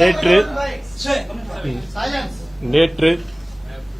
நேற்று நேற்று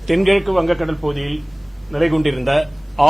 தென்கிழக்கு வங்கக்கடல் பகுதியில் நிலை கொண்டிருந்த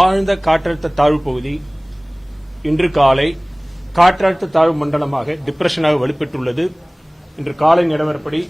ஆழ்ந்த காற்றழுத்த தாழ்வு பகுதி இன்று காலை காற்றழுத்த தாழ்வு மண்டலமாக டிப்ரெஷனாக வலுப்பெற்றுள்ளது. இன்று காலை நிலவரப்படி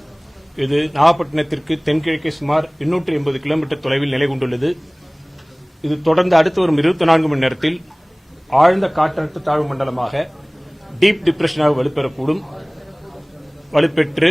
இது நாகப்பட்டினத்திற்கு தென்கிழக்கே சுமார் 280 எண்பது கிலோமீட்டர் தொலைவில் நிலை கொண்டுள்ளது. இது தொடர்ந்து அடுத்து வரும் இருபத்தி நான்கு மணி நேரத்தில் ஆழ்ந்த காற்றழுத்த தாழ்வு மண்டலமாக டீப் டிப்ரெஷனாக வலுப்பெறக்கூடும். வலுப்பெற்று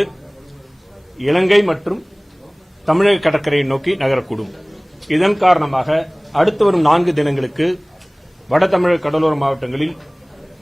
இலங்கை மற்றும் தமிழக கடற்கரையை நோக்கி நகரக்கூடும். இதன் காரணமாக அடுத்து வரும் நான்கு தினங்களுக்கு வட தமிழக கடலோர மாவட்டங்களில்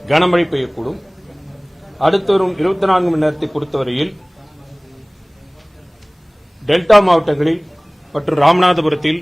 கனமழை பெய்யக்கூடும். அடுத்து வரும் இருபத்தி நான்கு மணி நேரத்தை பொறுத்தவரையில் டெல்டா மாவட்டங்களில் மற்றும் ராமநாதபுரத்தில்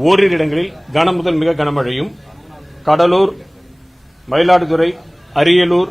ஓரிரு இடங்களில் கன முதல் மிக கனமழையும் கடலூர் மயிலாடுதுறை அரியலூர்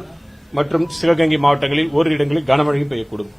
மற்றும் சிவகங்கை மாவட்டங்களில் ஓரிரு இடங்களில் கனமழையும் பெய்யக்கூடும்.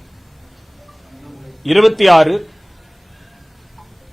இருபத்தி ஆறு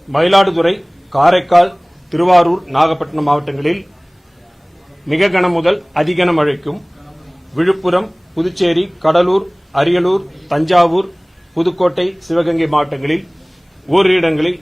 மயிலாடுதுறை காரைக்கால் திருவாரூர் நாகப்பட்டினம் மாவட்டங்களில் மிக கனம் முதல் அதிகன மழைக்கும் விழுப்புரம் புதுச்சேரி கடலூர் அரியலூர் தஞ்சாவூர் புதுக்கோட்டை சிவகங்கை மாவட்டங்களில் ஓரிரு இடங்களில்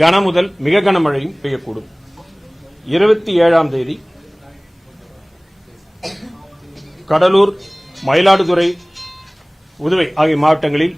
கனமுதல் மிக கனமழையும் பெய்யக்கூடும். இருபத்தி ஏழாம் தேதி கடலூர் மயிலாடுதுறை உதுவை ஆகிய மாவட்டங்களில்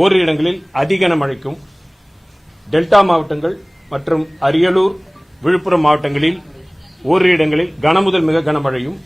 ஓரிரு இடங்களில் அதிகன மழைக்கும் டெல்டா மாவட்டங்கள் மற்றும் அரியலூர் விழுப்புரம் மாவட்டங்களில் ஓரிரு இடங்களில் கனமுதல் மிக கனமழையும்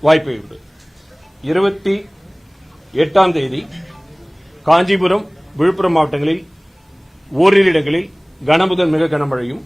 வாய்ப்பு உண்டு. இருபத்தி எட்டாம் தேதி காஞ்சிபுரம் விழுப்புரம் மாவட்டங்களில் ஓரிரு இடங்களில் கனமுதல் மிக கனமழையும்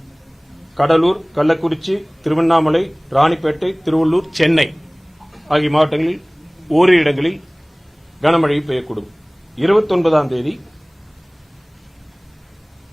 கடலூர் கள்ளக்குறிச்சி திருவண்ணாமலை ராணிப்பேட்டை திருவள்ளூர் சென்னை ஆகிய மாவட்டங்களில் ஓரிரு இடங்களில் கனமழை பெய்யக்கூடும். இருபத்தொன்பதாம் தேதி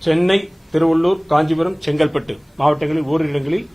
சென்னை திருவள்ளூர் காஞ்சிபுரம் செங்கல்பட்டு மாவட்டங்களில் ஓரிரு இடங்களில்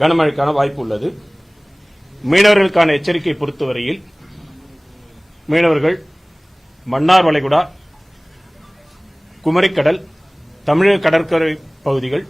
கனமழைக்கான வாய்ப்பு உள்ளது. மீனவர்களுக்கான எச்சரிக்கை பொறுத்தவரையில் மீனவர்கள் மன்னார் வளைகுடா குமரிக்கடல் தமிழக கடற்கரை பகுதிகள்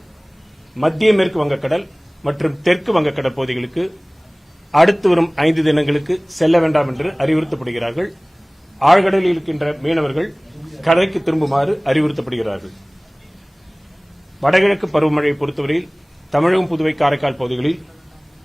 மத்திய மேற்கு வங்கக்கடல் மற்றும் தெற்கு வங்கக்கடல் பகுதிகளுக்கு அடுத்து வரும் ஐந்து தினங்களுக்கு செல்ல வேண்டாம் என்று அறிவுறுத்தப்படுகிறார்கள். ஆழ்கடலில் இருக்கின்ற மீனவர்கள் கடலுக்கு திரும்புமாறு அறிவுறுத்தப்படுகிறார்கள். வடகிழக்கு பருவமழையை பொறுத்தவரையில் தமிழகம் புதுவை காரைக்கால் பகுதிகளில்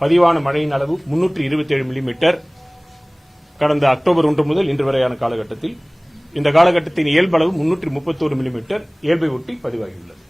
பதிவான மழையின் அளவு முன்னூற்று இருபத்தேழு மில்லிமீட்டர் கடந்த அக்டோபர் ஒன்று முதல் இன்று வரையான காலகட்டத்தில் இந்த காலகட்டத்தின் இயல்பளவு முன்னூற்றி முப்பத்தோரு மில்லிமீட்டர் இயல்பை ஒட்டி பதிவாகியுள்ளது.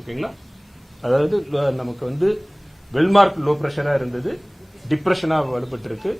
ஓகேங்களா? அதாவது நமக்கு வந்து வெல்மார்க் லோ பிரஷரா இருந்தது டிப்ரெஷனா வலுப்பட்டிருக்கு.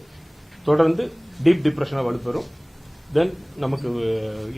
தொடர்ந்து டீப் டிப்ரெஷனா வலுப்பெறும். தென் நமக்கு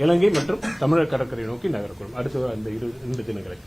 இலங்கை மற்றும் தமிழக கடற்கரை நோக்கி நகரக்கூடும். அடுத்த அந்த இரு இந்த தினங்களை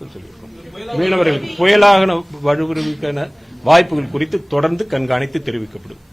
சொல்லியிருக்கோம். மீனவர்களுக்கு புயலாக வலுவிற்கான வாய்ப்புகள் குறித்து தொடர்ந்து கண்காணித்து தெரிவிக்கப்படும்.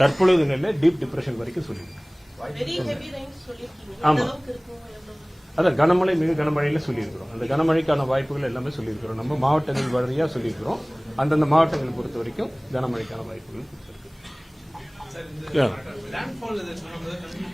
தற்பொழுது நிலையில் டீப் டிப்ரெஷன் வரைக்கும் சொல்லியிருக்கோம். வெரி ஹெவி ரைன்ஸ் சொல்லிருக்கீங்க ஆமா. எந்த அளவுக்கு இருக்கும்? எவ்வளவு அதான் கனமழை மிக கனமழையில சொல்லியிருக்கிறோம். அந்த கனமழைக்கான வாய்ப்புகள் எல்லாமே சொல்லியிருக்கிறோம். நம்ம மாவட்டங்கள் வழியா சொல்லியிருக்கிறோம். அந்தந்த மாவட்டங்களை பொறுத்த வரைக்கும் கனமழைக்கான வாய்ப்புகள்.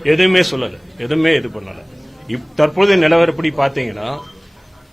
எதுவுமே சொல்லல. எதுவுமே இது பண்ணல. இப் தற்போதைய நிலவரப்படி பாத்தீங்கன்னா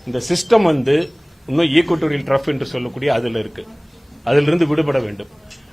இந்த சிஸ்டம் வந்து இன்னும் ஈக்குவட்டோரியல் ட்ரஃப் என்று சொல்லக்கூடிய அதுல இருக்கு. அதிலிருந்து விடுபட வேண்டும்.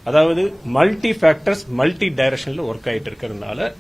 அதாவது மல்டி ஃபேக்டர்ஸ் மல்டி டைரக்ஷன்ல ஒர்க் ஆயிட்டு இருக்கிறதுனால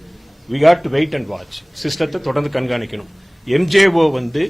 we had to wait and watch சிஸ்டத்தை தொடர்ந்து கண்காணிக்கணும். எம்ஜேஓ வந்து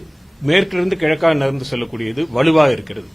மேற்கிலிருந்து கிழக்காக நகர்ந்து சொல்லக்கூடியது வலுவாக இருக்கிறது.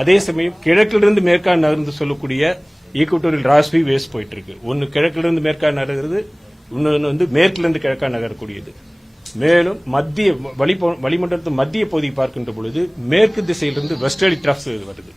அதே சமயம் கிழக்கிலிருந்து மேற்காக நகர்ந்து சொல்லக்கூடிய ஈக்குவட்டோரியல் ராஸ்வி வேஸ்ட் போயிட்டு இருக்கு. ஒன்னு கிழக்கிலிருந்து மேற்காக நகர்கிறது இன்னொன்று வந்து மேற்கிலிருந்து கிழக்காக நகரக்கூடியது. மேலும் மத்திய வளி வளிமண்டலத்து மத்திய பகுதி பார்க்கின்ற பொழுது மேற்கு திசையிலிருந்து வெஸ்டர்லி ட்ரஃப்ஸ் வருது.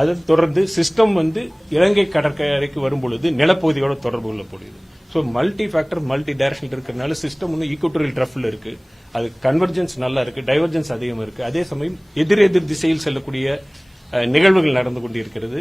அதை தொடர்ந்து சிஸ்டம் வந்து இலங்கை கடற்கரைக்கு வரும் பொழுது நிலப்பகுதியோட தொடர்பு கொள்ளக்கூடியது. So multi factor multi direction இருக்கிறதுனால சிஸ்டம் இன்னும் ஈக்குவட்டோரியல் ட்ரஃப்ல இருக்கு. அது கன்வர்ஜென்ஸ் நல்லா இருக்கு டைவர்ஜென்ஸ் அதிகமாக இருக்கு. அதே சமயம் எதிர் எதிர் திசையில் செல்லக்கூடிய நிகழ்வுகள் நடந்து கொண்டிருக்கிறது.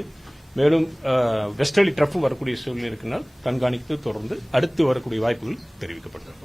மேலும் வெஸ்டர்லி ட்ரஃப் வரக்கூடிய சூழ்நிலை இருக்குனால் கண்காணித்து தொடர்ந்து அடுத்து வரக்கூடிய வாய்ப்புகள் தெரிவிக்கப்படும்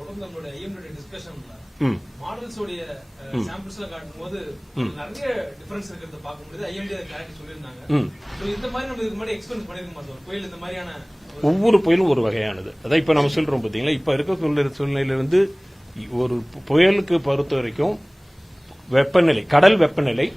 ஒவ்வொரு புயலும் ஒரு வகையானது. அதான் இப்ப நம்ம சொல்றோம் பாத்தீங்களா? இப்ப இருக்க சூழ்நிலை சூழ்நிலையில வந்து ஒரு புயலுக்கு பொறுத்த வரைக்கும் வெப்பநிலை கடல் வெப்பநிலை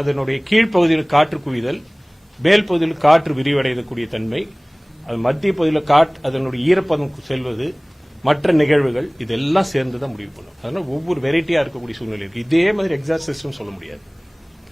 அதனுடைய கீழ்ப்பகுதியில் காற்று குவிதல் மேல் பகுதியில் காற்று விரிவடையக்கூடிய தன்மை அது மத்திய பகுதியில் காற்று அதனுடைய ஈரப்பதம் செல்வது மற்ற நிகழ்வுகள் இதெல்லாம் சேர்ந்து தான் முடிவு பண்ணும். அதனால ஒவ்வொரு வெரைட்டியா இருக்கக்கூடிய சூழ்நிலை இருக்கு. இதே மாதிரி எக்ஸாஸ்ட் சிஸ்டம் சொல்ல முடியாது.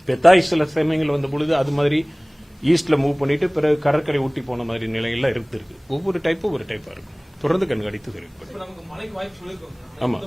பெத்தாய் சில சமயங்கள் வந்த பொழுது அது மாதிரி ஈஸ்ட்ல மூவ் பண்ணிட்டு பிறகு கடற்கரை ஊட்டி போன மாதிரி நிலையெல்லாம் இருந்திருக்கு. ஒவ்வொரு டைப்பும் ஒரு டைப்பா இருக்கும். தொடர்ந்து கண்காணித்து செயல்படும் ஆமா.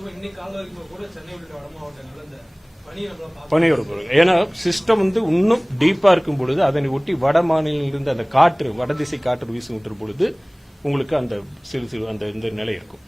பனையோட பொருள். ஏன்னா சிஸ்டம் வந்து இன்னும் டீப்பா இருக்கும் பொழுது அதனை ஒட்டி வட மாநிலங்களிலிருந்து அந்த காற்று வடதிசை காற்று வீசி விட்டுற பொழுது உங்களுக்கு அந்த சிறு சிறு அந்த இந்த நிலை இருக்கும்.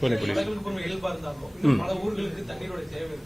இயல்பா இருந்தாலும் பல ஊர்களுக்கு தண்ணீரோட தேவை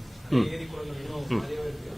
ஏரி குளங்கள் இன்னும் இருக்கு.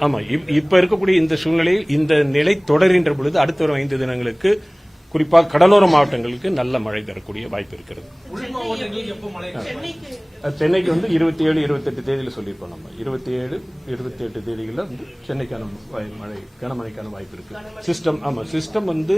ஆமா இப்- இப்ப இருக்கக்கூடிய இந்த சூழ்நிலையில் இந்த நிலை தொடர்கின்ற பொழுது அடுத்த வரும் ஐந்து தினங்களுக்கு குறிப்பாக கடலோர மாவட்டங்களுக்கு நல்ல மழை தரக்கூடிய வாய்ப்பு இருக்கிறது? சென்னைக்கு. வந்து இருபத்தி ஏழு இருபத்தெட்டு தேதியில சொல்லியிருக்கோம் நம்ம. இருபத்தி ஏழு இருபத்தி எட்டு தேதிகளில் வந்து சென்னைக்கான மழை கனமழைக்கான வாய்ப்பு இருக்கு. சிஸ்டம் ஆமா சிஸ்டம் வந்து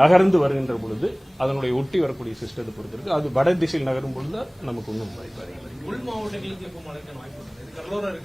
நகர்ந்து வருகின்ற பொழுது அதனுடைய ஒட்டி வரக்கூடிய சிஸ்டத்தை பொறுத்து இருக்கு. அது வட திசையில் நகரும் பொழுது நமக்கு இன்னும் வாய்ப்பு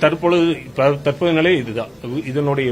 தற்பொழுது தற்போதைய நிலை இதுதான். இதனுடைய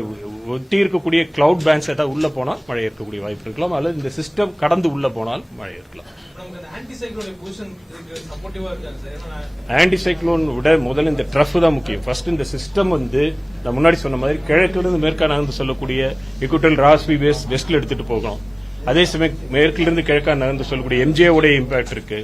ஒட்டி இருக்கக்கூடிய கிளவுட் பேங்க்ஸ் ஏதாவது உள்ள போனால் மழை இருக்கக்கூடிய வாய்ப்பு இருக்கலாம். அல்லது இந்த சிஸ்டம் கடந்து உள்ள போனால் மழை இருக்கலாம் ஆன்டி சைக்ளோன் விட முதல்ல இந்த ட்ரஃப் தான் முக்கியம். ஃபர்ஸ்ட் இந்த சிஸ்டம் வந்து நான் முன்னாடி சொன்ன மாதிரி கிழக்கிலிருந்து மேற்கா நகர்ந்து சொல்லக்கூடிய இக்குட்டல் ராஸ்பி பேஸ் வெஸ்ட்ல எடுத்துட்டு போகணும் அதே சமயம் மேற்கிலிருந்து கிழக்கா நகர்ந்து சொல்லக்கூடிய எம்ஜே உடைய இம்பாக்ட் இருக்கு.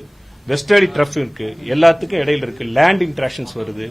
வெஸ்டர்டி ட்ரஃப் இருக்கு. எல்லாத்துக்கும் இடையில இருக்கு. லேண்ட் இன்ட்ராக்ஷன்ஸ் வருது.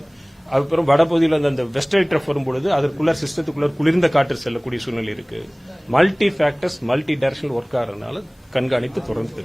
அதுக்கப்புறம் வடபகுதியில் அந்த அந்த வெஸ்டர்டி ட்ரஃப் வரும்பொழுது அதற்குள்ள சிஸ்டத்துக்குள்ள குளிர்ந்த காற்று செல்லக்கூடிய சூழ்நிலை இருக்கு. Multi factors multi directional work ஆகிறதுனால கண்காணித்து தொடர்ந்து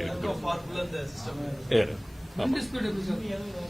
ஏறு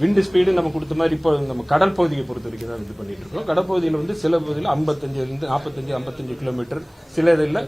விண்டு ஸ்பீடு நம்ம கொடுத்த மாதிரி இப்போ நம்ம கடல் பகுதியை பொறுத்த வரைக்கும் தான் இது பண்ணிட்டு இருக்கோம். கடல் பகுதியில் வந்து சில பகுதியில் ஐம்பத்தஞ்சுல இருந்து நாற்பத்தஞ்சு ஐம்பத்தஞ்சு கிலோமீட்டர் சில இதில்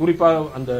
குறிப்பா அந்த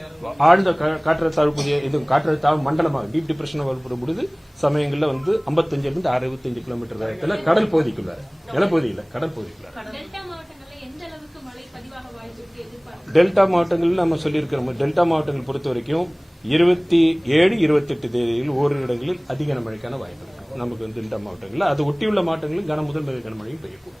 ஆழ்ந்த கா- காற்றழுத்த இது காற்றழுத்த மண்டலமாக டீப் டிப்ரெஷன் வரும் பொழுது சமயங்களில் வந்து ஐம்பத்தஞ்சுல இருந்து அறுபத்தஞ்சு கிலோமீட்டர் வேகத்தில் கடல் பகுதிக்குள்ள நிலப்பகுதியில் கடல் பகுதிக்குள்ள டெல்டா மாவட்டங்கள்ல எந்த அளவுக்கு மழை பதிவாக வாய்ப்பு இருக்கு எதிர்பார்க்க டெல்டா மாவட்டங்களில் நம்ம சொல்லியிருக்கிறோம். டெல்டா மாவட்டங்கள் பொறுத்த வரைக்கும் இருபத்தி ஏழு இருபத்தெட்டு தேதியில் ஓரிரு இடங்களில் அதிக கனமழைக்கான வாய்ப்பு இருக்கு. நமக்கு வந்து டெல்டா மாவட்டங்களில். அது ஒட்டியுள்ள மாவட்டங்களில் கன முதல் மிக கனமழையும் பெய்யக்கூடும்.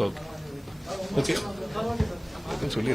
ஓகே. ஓகே இருக்குன்னு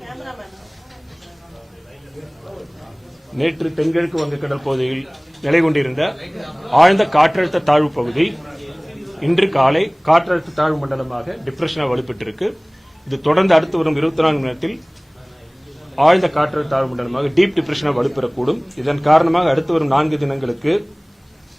கேமராமேன் நேற்று தென்கிழக்கு வங்கக்கடல் பகுதியில் நிலை கொண்டிருந்த ஆழ்ந்த காற்றழுத்த தாழ்வு பகுதி இன்று காலை காற்றழுத்த தாழ்வு மண்டலமாக டிப்ரெஷனாக வலுப்பெற்றிருக்கு. இது தொடர்ந்து அடுத்து வரும் இருபத்தி நான்கு நேரத்தில் ஆழ்ந்த காற்றழுத்த தாழ்வு மண்டலமாக டீப் டிப்ரெஷனாக வலுப்பெறக்கூடும். இதன் காரணமாக அடுத்து வரும் நான்கு தினங்களுக்கு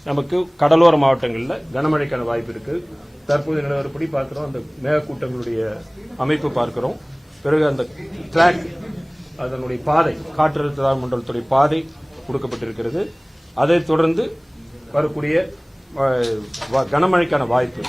நமக்கு கடலோர மாவட்டங்களில் கனமழைக்கான வாய்ப்பு இருக்கு. தற்போது நிலவரப்படி பார்க்கிறோம். அந்த மேகக்கூட்டங்களுடைய அமைப்பு பார்க்கிறோம். பிறகு அந்த ட்ராக் அதனுடைய பாதை காற்றழுத்த தாழ்வு மண்டலத்துடைய பாதை கொடுக்கப்பட்டிருக்கிறது. அதைத் தொடர்ந்து வரக்கூடிய கனமழைக்கான வாய்ப்பு.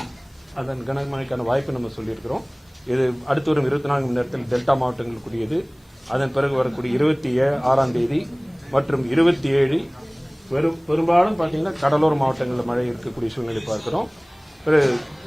அதன் கனமழைக்கான வாய்ப்பு நம்ம சொல்லியிருக்கிறோம். இது அடுத்து வரும் இருபத்தி நான்கு மணி நேரத்தில் டெல்டா மாவட்டங்களுக்குரியது. அதன் பிறகு வரக்கூடிய இருபத்தி ஆறாம் தேதி மற்றும் இருபத்தி ஏழு பெரும் பெரும்பாலும் பார்த்தீங்கன்னா கடலோர மாவட்டங்களில் மழை இருக்கக்கூடிய சூழ்நிலை பார்க்கிறோம்.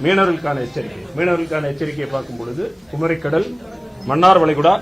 மீனவர்களுக்கான எச்சரிக்கை. மீனவர்களுக்கான எச்சரிக்கையை பார்க்கும் பொழுது குமரிக்கடல் மன்னார் வளைகுடா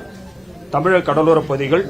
தமிழக கடலோர பகுதிகள்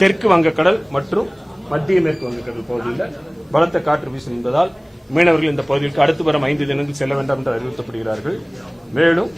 தெற்கு வங்கக்கடல் மற்றும் மத்திய மேற்கு வங்கக்கடல் பகுதியில் பலத்த காற்று வீசும் என்பதால் மீனவர்கள் இந்த பகுதிக்கு அடுத்து வரும் ஐந்து தினங்கள் செல்ல வேண்டாம் என்று அறிவுறுத்தப்படுகிறார்கள். மேலும்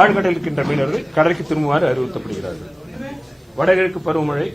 ஆழ்கடல் இருக்கின்ற மீனவர்கள் கடலுக்கு திரும்புமாறு அறிவுறுத்தப்படுகிறார்கள். வடகிழக்கு பருவமழை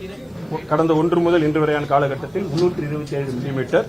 கடந்த ஒன்று முதல் இன்று வரையான காலகட்டத்தில் முன்னூற்றி இருபத்தி ஏழு மில்லிமீட்டர்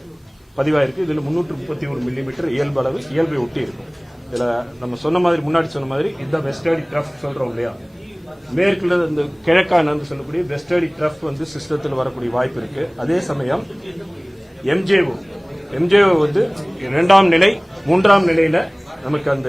பதிவாயிருக்கு. இதில் முன்னூற்று முப்பத்தி ஒரு மில்லிமீட்டர் இயல்பு அளவு இயல்பை ஒட்டி இருக்கும் இதுல நம்ம சொன்ன மாதிரி முன்னாடி சொன்ன மாதிரி இதுதான் வெஸ்டர்டி ட்ரஃப் சொல்றோம் இல்லையா? மேற்குல இந்த கிழக்கான சொல்லக்கூடிய வெஸ்டர்டி ட்ரஃப் வந்து சிஸ்டத்தில் வரக்கூடிய வாய்ப்பு இருக்கு. அதே சமயம் எம்ஜேஓ எம்ஜிஓ வந்து இரண்டாம் நிலை மூன்றாம் நிலையில நமக்கு அந்த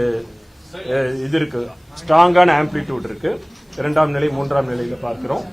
இது இருக்கு. ஸ்ட்ராங்கான ஆம்பிளிடியூட் இருக்கு. இரண்டாம் நிலை மூன்றாம் நிலையில பார்க்கிறோம்.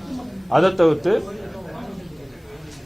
அதை தவிர்த்து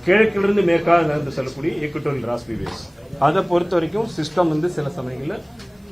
கிழக்கிலிருந்து மேற்காக நடந்து செல்லக்கூடிய எக்குட்டோரியல் ராஸ்பி வேஸ் அதை பொறுத்த வரைக்கும் சிஸ்டம் வந்து சில சமயங்களில்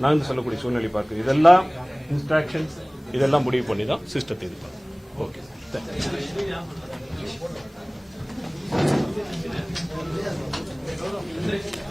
நடந்து செல்லக்கூடிய சூழ்நிலை பார்க்குது. இதெல்லாம் இன்ஸ்ட்ராக்ஷன்ஸ் இதெல்லாம் முடிவு பண்ணி தான் சிஸ்டத்தை இது ஓகே தேங்க்யூ tres.